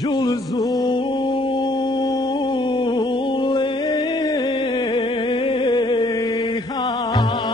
Jolazor. oh